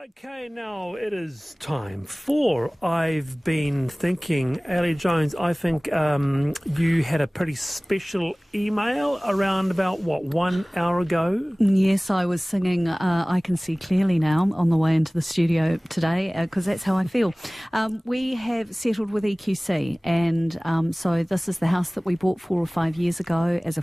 Okay, now it is time for I've Been Thinking. Ali Jones, I think um, you had a pretty special email around about, what, one hour ago? Yes, I was singing uh, I Can See Clearly Now on the way into the studio today because uh, that's how I feel. Um, we have settled with EQC, and um, so this is the house that we bought four or five years ago as a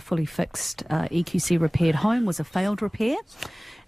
fully fixed uh, EQC repaired home, was a failed repair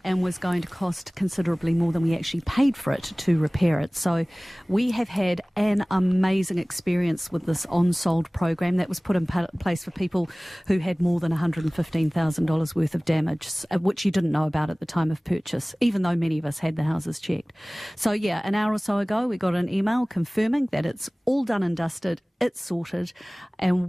and was going to cost considerably more than we actually paid for it to repair it. So we have had an amazing experience with this on sold program that was put in place for people who had more than $115,000 worth of damage, uh, which you didn't know about at the time of purchase, even though many of us had the houses checked. So, yeah, an hour or so ago, we got an email confirming that it's all done and dusted it's sorted. And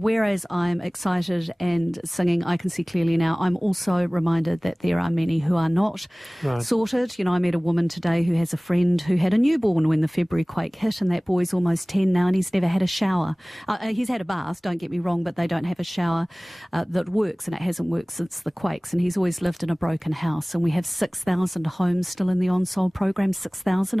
whereas I'm excited and singing I Can See Clearly Now, I'm also reminded that there are many who are not right. sorted. You know, I met a woman today who has a friend who had a newborn when the February quake hit, and that boy's almost 10 now and he's never had a shower. Uh, uh, he's had a bath, don't get me wrong, but they don't have a shower uh, that works, and it hasn't worked since the quakes. And he's always lived in a broken house. And we have 6,000 homes still in the on sold program, 6,000,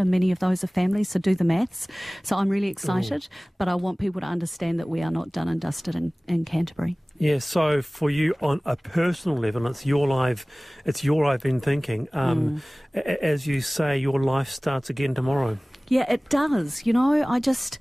and many of those are families, so do the maths. So I'm really excited, Ooh. but I want people to understand understand that we are not done and dusted in, in Canterbury. Yeah, so for you on a personal level, it's your life, it's your I've been thinking. Um, mm. As you say, your life starts again tomorrow. Yeah, it does. You know, I just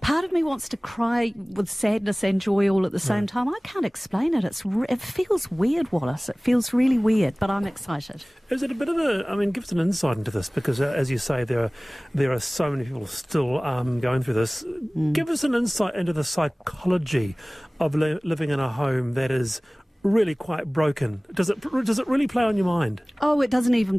part of me wants to cry with sadness and joy all at the same time. I can't explain it. It's it feels weird, Wallace. It feels really weird, but I'm excited. Is it a bit of a? I mean, give us an insight into this because, uh, as you say, there are there are so many people still um, going through this. Mm. Give us an insight into the psychology of li- living in a home that is really quite broken. Does it does it really play on your mind? Oh, it doesn't even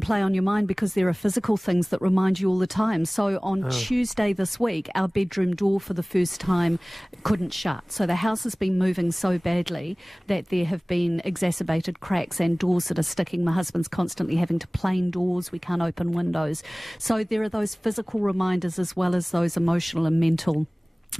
play on your mind because there are physical things that remind you all the time. So on oh. Tuesday this week, our bedroom door for the first time couldn't shut. So the house has been moving so badly that there have been exacerbated cracks and doors that are sticking. My husband's constantly having to plane doors. We can't open windows. So there are those physical reminders as well as those emotional and mental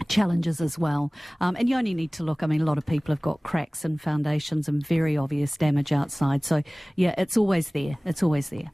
challenges as well. Um, and you only need to look. I mean, a lot of people have got cracks and foundations and very obvious damage outside. So, yeah, it's always there. It's always there.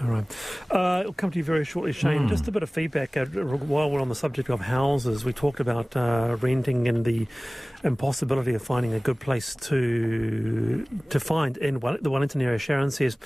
All right. Uh, I'll come to you very shortly, Shane. Mm. Just a bit of feedback. Uh, while we're on the subject of houses, we talked about uh, renting and the impossibility of finding a good place to to find in the Wellington area. Sharon says,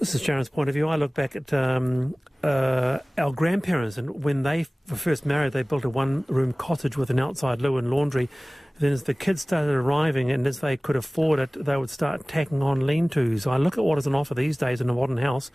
this is Sharon's point of view. I look back at um, uh, our grandparents, and when they were first married, they built a one room cottage with an outside loo and laundry. Then, as the kids started arriving and as they could afford it, they would start tacking on lean tos. I look at what is on offer these days in a modern house.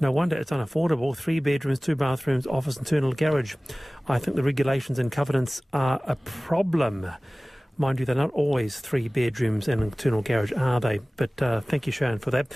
No wonder it's unaffordable. Three bedrooms, two bathrooms, office, internal garage. I think the regulations and covenants are a problem. Mind you, they're not always three bedrooms and an internal garage, are they? But uh, thank you, Sharon, for that.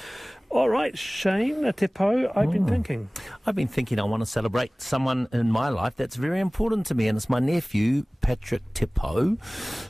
All right, Shane Te Pou, I've been hmm. thinking. I've been thinking I want to celebrate someone in my life that's very important to me, and it's my nephew, Patrick Te Pou,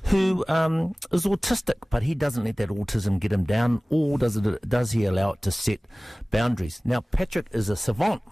who um, is autistic, but he doesn't let that autism get him down, or does, it, does he allow it to set boundaries? Now, Patrick is a savant.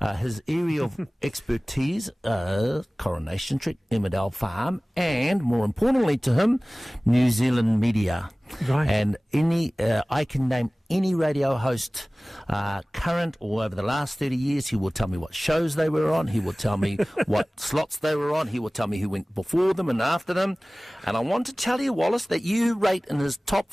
Uh, his area of expertise, uh, Coronation Street, Emmerdale Farm, and more importantly to him, New Zealand media. Right. And any, uh, I can name any radio host, uh, current or over the last 30 years. He will tell me what shows they were on. He will tell me what slots they were on. He will tell me who went before them and after them. And I want to tell you, Wallace, that you rate in his top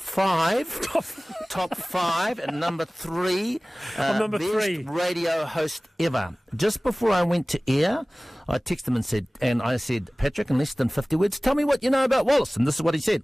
five, top five, and number three, uh, number best three. radio host ever. Just before I went to air, I texted him and said, and I said, Patrick, in less than 50 words, tell me what you know about Wallace. And this is what he said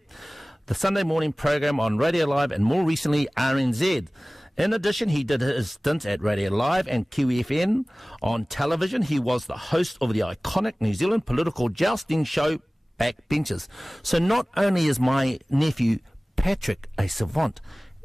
the Sunday morning program on Radio Live, and more recently, RNZ. In addition, he did his stint at Radio Live and QFN. On television, he was the host of the iconic New Zealand political jousting show Backbenchers. So not only is my nephew Patrick a savant,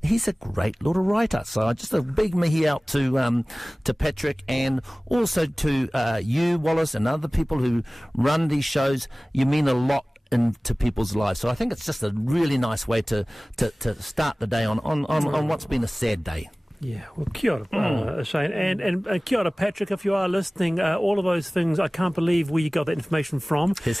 he's a great little writer. So just a big mihi out to um, to Patrick and also to uh, you, Wallace, and other people who run these shows. You mean a lot into people's lives. So I think it's just a really nice way to, to, to start the day on, on, on, on what's been a sad day. Yeah, well, kia ora, uh, Shane. And, and uh, kia ora, Patrick, if you are listening, uh, all of those things, I can't believe where you got that information from. His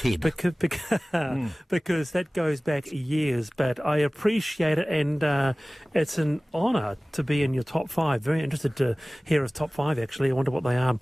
head. Because, because, because that goes back years. But I appreciate it, and uh, it's an honour to be in your top five. Very interested to hear his top five, actually. I wonder what they are.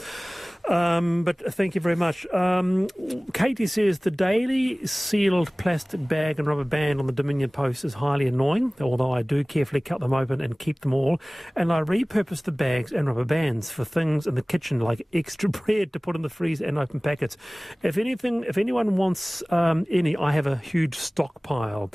Um, but thank you very much. Um, Katie says the daily sealed plastic bag and rubber band on the Dominion Post is highly annoying, although I do carefully cut them open and keep them all. And I repurpose the bags and rubber bands for things in the kitchen like extra bread to put in the freezer and open packets. If anything, if anyone wants um, any, I have a huge stockpile.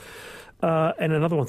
Uh, and another one,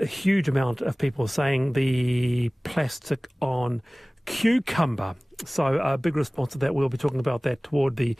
a huge amount of people saying the plastic on cucumber. So, a big response to that. We'll be talking about that toward the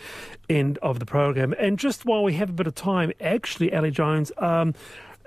end of the program. And just while we have a bit of time, actually, Ali Jones, um,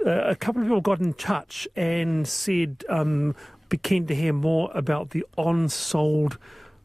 uh, a couple of people got in touch and said, um, be keen to hear more about the on sold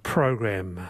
program.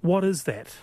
What is that?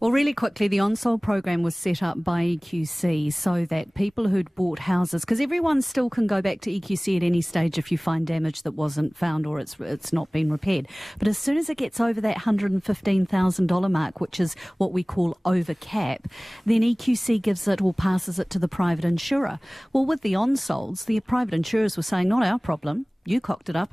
Well, really quickly, the OnSold program was set up by EQC so that people who'd bought houses, because everyone still can go back to EQC at any stage if you find damage that wasn't found or it's it's not been repaired. But as soon as it gets over that hundred and fifteen thousand dollar mark, which is what we call over cap, then EQC gives it or passes it to the private insurer. Well, with the OnSolds, the private insurers were saying, not our problem. You cocked it up,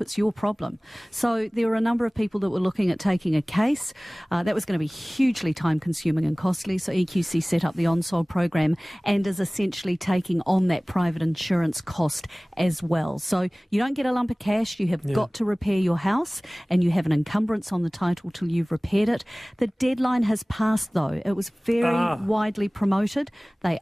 it's your problem. So there were a number of people that were looking at taking a case. Uh, that was going to be hugely time consuming and costly. So EQC set up the OnSold program and is essentially taking on that private insurance cost as well. So you don't get a lump of cash, you have yeah. got to repair your house and you have an encumbrance on the title till you've repaired it. The deadline has passed though. It was very ah. widely promoted. They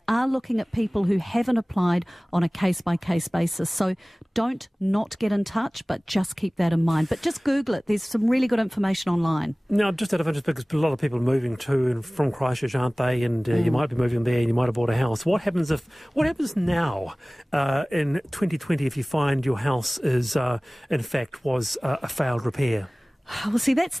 are looking at people who haven't applied on a case by case basis. So don't not get in touch, but just keep that in mind. But just Google it. There's some really good information online. Now, just out of interest, because a lot of people are moving to and from Christchurch, aren't they? And uh, mm. you might be moving there, and you might have bought a house. What happens if? What happens now uh, in 2020 if you find your house is, uh, in fact, was uh, a failed repair? Well, see, that's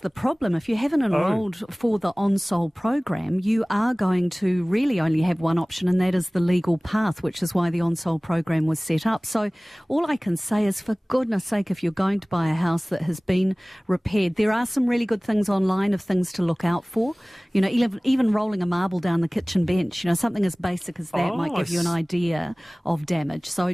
the problem. If you haven't oh. enrolled oh. for the OnSold program, you are going to really only have one option, and that is the legal path, which is why the OnSold program was set up. So, all I can say is, for goodness sake, if you're going to buy a house that has been repaired, there are some really good things online of things to look out for. You know, even, even rolling a marble down the kitchen bench, you know, something as basic as that oh, might give you an oh, idea of damage. So,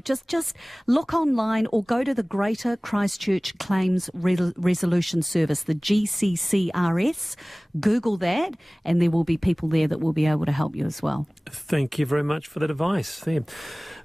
just just look online or go to the Greater Christchurch Claims Re- Resolution Service service, the GCCRS. Google that, and there will be people there that will be able to help you as well. Thank you very much for that advice. There.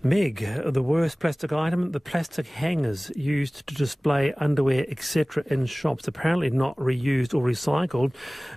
Meg, the worst plastic item, the plastic hangers used to display underwear, etc., in shops, apparently not reused or recycled,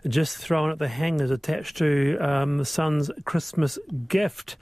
just thrown at the hangers attached to um, the son's Christmas gift.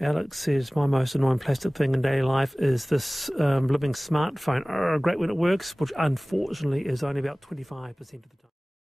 Alex says, My most annoying plastic thing in daily life is this um, living smartphone. Oh, great when it works, which unfortunately is only about 25% of the time.